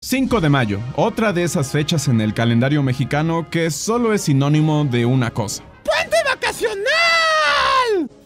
5 de mayo, otra de esas fechas en el calendario mexicano que solo es sinónimo de una cosa. ¡Puente vacacional!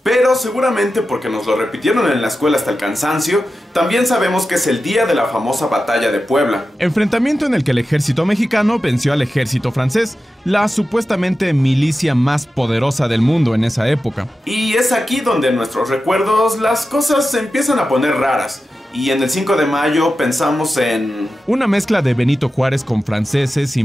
Pero seguramente porque nos lo repitieron en la escuela hasta el cansancio, también sabemos que es el día de la famosa batalla de Puebla. Enfrentamiento en el que el ejército mexicano venció al ejército francés, la supuestamente milicia más poderosa del mundo en esa época. Y es aquí donde en nuestros recuerdos las cosas se empiezan a poner raras. Y en el 5 de mayo pensamos en... Una mezcla de Benito Juárez con franceses y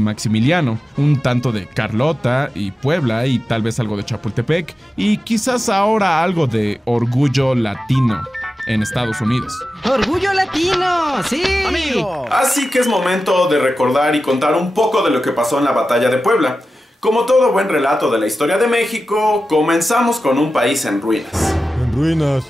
Maximiliano, un tanto de Carlota y Puebla y tal vez algo de Chapultepec y quizás ahora algo de orgullo latino en Estados Unidos. ¡Orgullo latino! ¡Sí! ¡Amigo! Así que es momento de recordar y contar un poco de lo que pasó en la batalla de Puebla. Como todo buen relato de la historia de México, comenzamos con un país en ruinas. En ruinas.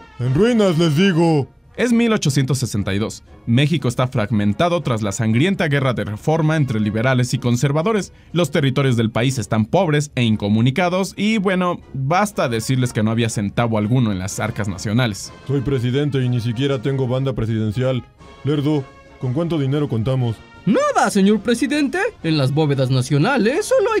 En ruinas les digo. Es 1862. México está fragmentado tras la sangrienta guerra de reforma entre liberales y conservadores. Los territorios del país están pobres e incomunicados y bueno, basta decirles que no había centavo alguno en las arcas nacionales. Soy presidente y ni siquiera tengo banda presidencial. Lerdo, ¿con cuánto dinero contamos? Nada, señor presidente. En las bóvedas nacionales solo hay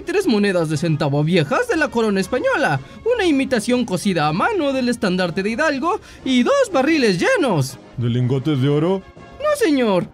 tres monedas de centavo viejas de la corona española, una imitación cosida a mano del estandarte de Hidalgo y dos barriles llenos. ¿De lingotes de oro? No, señor.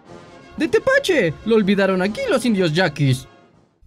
De tepache. Lo olvidaron aquí los indios yaquis.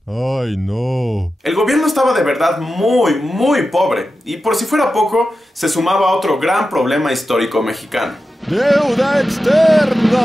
Ay, no. El gobierno estaba de verdad muy, muy pobre, y por si fuera poco, se sumaba a otro gran problema histórico mexicano. ¡Deuda externa!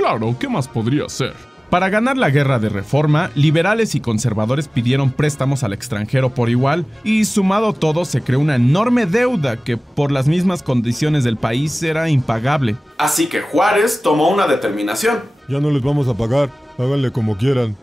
Claro, ¿qué más podría ser? Para ganar la guerra de reforma, liberales y conservadores pidieron préstamos al extranjero por igual y sumado todo se creó una enorme deuda que por las mismas condiciones del país era impagable. Así que Juárez tomó una determinación. Ya no les vamos a pagar. Háganle como quieran.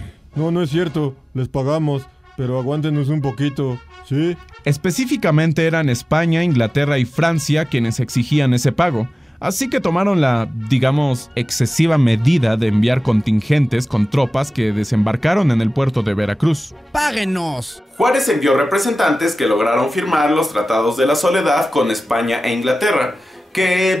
No, no es cierto. Les pagamos. Pero aguántenos un poquito. ¿Sí? Específicamente eran España, Inglaterra y Francia quienes exigían ese pago. Así que tomaron la, digamos, excesiva medida de enviar contingentes con tropas que desembarcaron en el puerto de Veracruz. ¡Páguenos! Juárez envió representantes que lograron firmar los tratados de la soledad con España e Inglaterra, que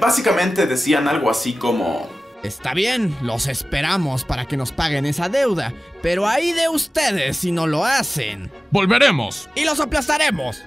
básicamente decían algo así como... Está bien, los esperamos para que nos paguen esa deuda, pero ahí de ustedes si no lo hacen. ¡Volveremos! ¡Y los aplastaremos!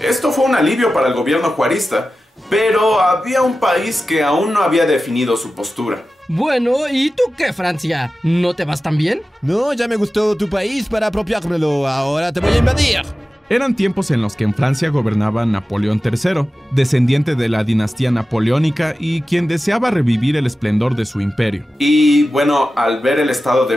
Esto fue un alivio para el gobierno juarista, pero había un país que aún no había definido su postura. Bueno, ¿y tú qué, Francia? ¿No te vas tan bien? No, ya me gustó tu país para apropiármelo. Ahora te voy a invadir. Eran tiempos en los que en Francia gobernaba Napoleón III, descendiente de la dinastía napoleónica y quien deseaba revivir el esplendor de su imperio. Y bueno, al ver el estado de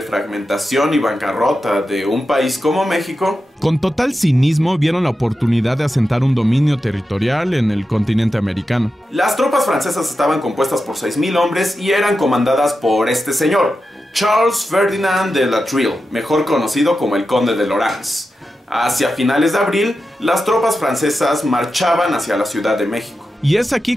fragmentación y bancarrota de un país como México, Con total cinismo vieron la oportunidad de asentar un dominio territorial en el continente americano. las tropas francesas estaban compuestas por 6.000 hombres y eran comandadas por este señor, Charles Ferdinand de La Trille, mejor conocido como el Conde de Lorance. Hacia finales de abril, las tropas francesas marchaban hacia la Ciudad de México. Y es aquí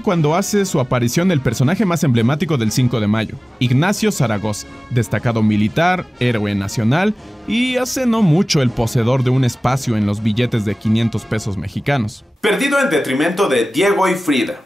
cuando hace su aparición el personaje más emblemático del 5 de mayo, Ignacio Zaragoza, destacado militar, héroe nacional y hace no mucho el poseedor de un espacio en los billetes de 500 pesos mexicanos. Perdido en detrimento de Diego y Frida.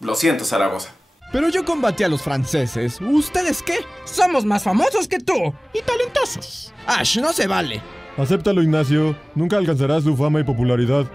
Lo siento, Zaragoza. Pero yo combatí a los franceses. ¿Ustedes qué? Somos más famosos que tú. Y talentosos. Ash, no se vale. Acéptalo, Ignacio. Nunca alcanzarás su fama y popularidad.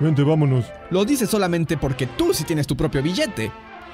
Vente, vámonos. Lo dices solamente porque tú sí tienes tu propio billete.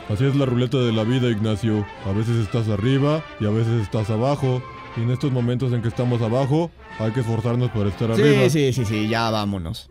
Así es la ruleta de la vida, Ignacio. A veces estás arriba y a veces estás abajo. Y en estos momentos en que estamos abajo, hay que esforzarnos para estar arriba. Sí, sí, sí, sí, ya vámonos.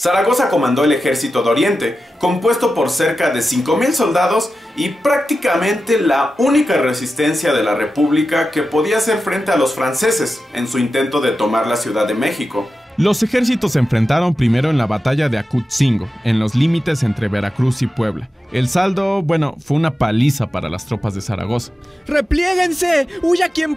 Zaragoza comandó el ejército de Oriente, compuesto por cerca de 5.000 soldados y prácticamente la única resistencia de la República que podía hacer frente a los franceses en su intento de tomar la Ciudad de México. Los ejércitos se enfrentaron primero en la batalla de Acutzingo, en los límites entre Veracruz y Puebla. El saldo, bueno, fue una paliza para las tropas de Zaragoza. ¡Repliéguense! ¡Huya quien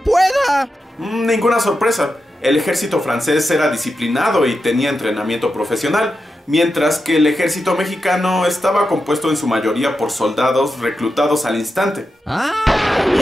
pueda! Ninguna sorpresa, el ejército francés era disciplinado y tenía entrenamiento profesional, mientras que el ejército mexicano estaba compuesto en su mayoría por soldados reclutados al instante. ¡Ah!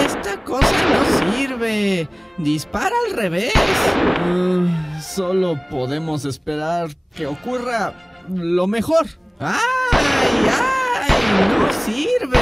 Esta cosa no sirve. Dispara al revés. Mm, solo podemos esperar que ocurra lo mejor. ¡Ay! ¡Ay! ¡No sirve!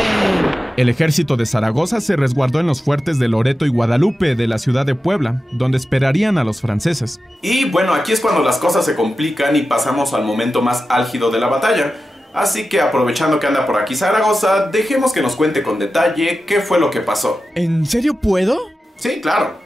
El ejército de Zaragoza se resguardó en los fuertes de Loreto y Guadalupe de la ciudad de Puebla, donde esperarían a los franceses. Y bueno, aquí es cuando las cosas se complican y pasamos al momento más álgido de la batalla. Así que aprovechando que anda por aquí Zaragoza, dejemos que nos cuente con detalle qué fue lo que pasó. ¿En serio puedo? Sí, claro.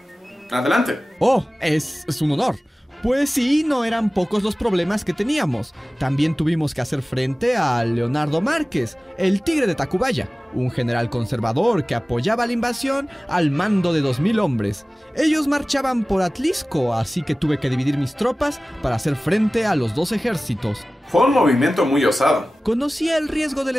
Adelante. Oh, es, es un honor. Pues sí, no eran pocos los problemas que teníamos. También tuvimos que hacer frente a Leonardo Márquez, el tigre de Tacubaya, un general conservador que apoyaba la invasión al mando de 2.000 hombres. Ellos marchaban por Atlisco, así que tuve que dividir mis tropas para hacer frente a los dos ejércitos. Fue un movimiento muy osado. Conocía el riesgo de la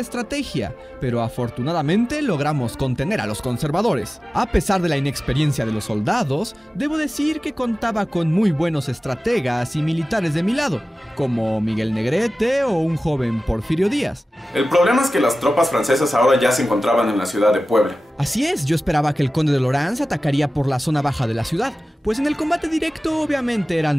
estrategia, pero afortunadamente logramos contener a los conservadores. A pesar de la inexperiencia de los soldados, debo decir que contaba con muy buenos estrategas y militares de mi lado, como Miguel Negrete o un joven Porfirio Díaz. El problema es que las tropas francesas ahora ya se encontraban en la ciudad de Puebla. Así es, yo esperaba que el conde de Lorance atacaría por la zona baja de la ciudad, pues en el combate directo obviamente eran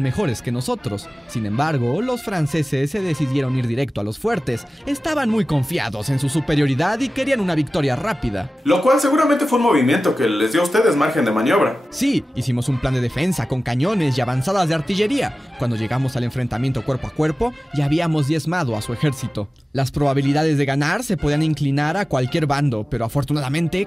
mejores que nosotros. Sin embargo, los franceses se decidieron ir directo a los fuertes. Estaban muy confiados en su superioridad y querían una victoria rápida. Lo cual seguramente fue un movimiento que les dio a ustedes margen de maniobra. Sí, hicimos un plan de defensa con cañones y avanzadas de artillería. Cuando llegamos al enfrentamiento cuerpo a cuerpo, ya habíamos diezmado a su ejército. Las probabilidades de ganar se podían inclinar a cualquier bando, pero afortunadamente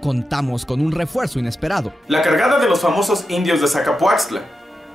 contamos con un refuerzo inesperado. La cargada de los famosos indios de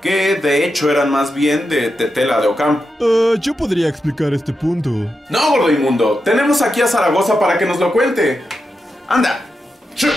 Que de hecho eran más bien de Tetela de Ocampo. Ah, yo podría explicar este punto. No, gordo inmundo, tenemos aquí a Zaragoza para que nos lo cuente. Anda. Ch- ch-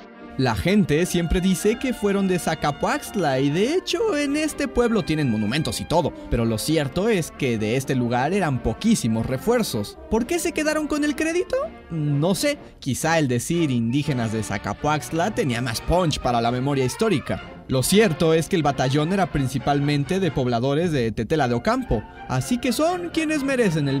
La gente siempre dice que fueron de Zacapuaxtla y de hecho en este pueblo tienen monumentos y todo, pero lo cierto es que de este lugar eran poquísimos refuerzos. ¿Por qué se quedaron con el crédito? No sé, quizá el decir indígenas de Zacapuaxtla tenía más punch para la memoria histórica. Lo cierto es que el batallón era principalmente de pobladores de Tetela de Ocampo, así que son quienes merecen el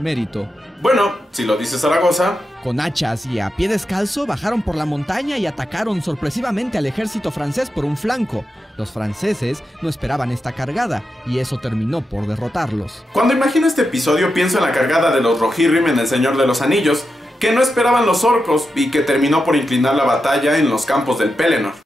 mérito. Bueno, si lo dice Zaragoza, Con hachas y a pie descalzo bajaron por la montaña y atacaron sorpresivamente al ejército francés por un flanco. Los franceses no esperaban esta cargada y eso terminó por derrotarlos. cuando imagino este episodio pienso en la cargada de los Rohirrim en El Señor de los Anillos, que no esperaban los orcos y que terminó por inclinar la batalla en los campos del Pelennor.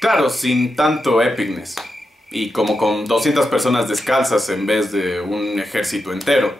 Claro, sin tanto epicness. Y como con 200 personas descalzas en vez de un ejército entero.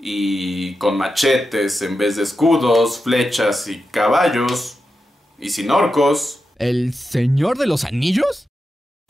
Y con machetes en vez de escudos, flechas y caballos. Y sin orcos. ¿El Señor de los Anillos?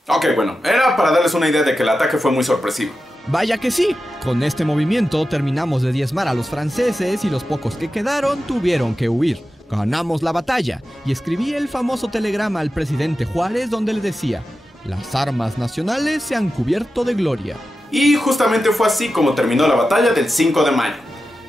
Ok, bueno, era para darles una idea de que el ataque fue muy sorpresivo. Vaya que sí. Con este movimiento terminamos de diezmar a los franceses y los pocos que quedaron tuvieron que huir. Ganamos la batalla y escribí el famoso telegrama al presidente Juárez donde le decía, las armas nacionales se han cubierto de gloria. Y justamente fue así como terminó la batalla del 5 de mayo.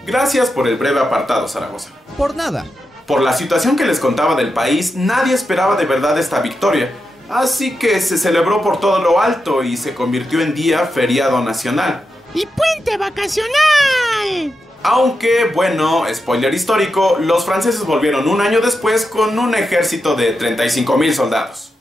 Gracias por el breve apartado, Zaragoza. Por nada. Por la situación que les contaba del país, nadie esperaba de verdad esta victoria, así que se celebró por todo lo alto y se convirtió en día feriado nacional. ¡Y puente vacacional! Aunque, bueno, spoiler histórico, los franceses volvieron un año después con un ejército de 35.000 soldados.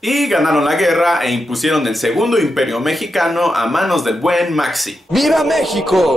Y ganaron la guerra e impusieron el segundo imperio mexicano a manos del buen Maxi. ¡Viva México!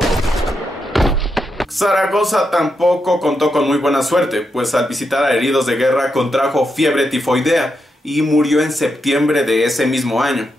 Zaragoza tampoco contó con muy buena suerte, pues al visitar a heridos de guerra contrajo fiebre tifoidea y murió en septiembre de ese mismo año.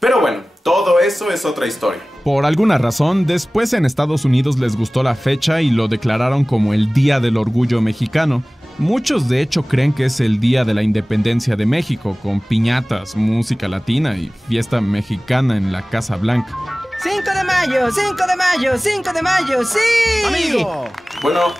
Pero bueno, todo eso es otra historia. Por alguna razón, después en Estados Unidos les gustó la fecha y lo declararon como el Día del Orgullo Mexicano. Muchos de hecho creen que es el Día de la Independencia de México, con piñatas, música latina y fiesta mexicana en la Casa Blanca. 5 de mayo, 5 de mayo, 5 de mayo, sí. ¡Amigo! Bueno,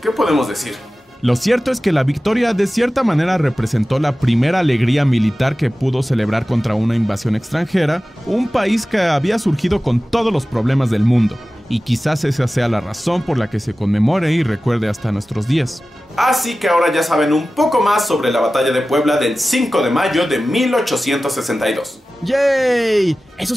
¿qué podemos decir? Lo cierto es que la victoria de cierta manera representó la primera alegría militar que pudo celebrar contra una invasión extranjera, un país que había surgido con todos los problemas del mundo, y quizás esa sea la razón por la que se conmemore y recuerde hasta nuestros días. Así que ahora ya saben un poco más sobre la batalla de Puebla del 5 de mayo de 1862. ¡Yay! ¿Eso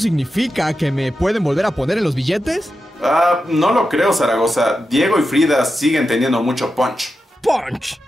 significa que me pueden volver a poner en los billetes? Ah, no lo creo, Zaragoza. Diego y Frida siguen teniendo mucho punch. ¡Punch!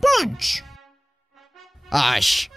¡Punch! ¡Ash!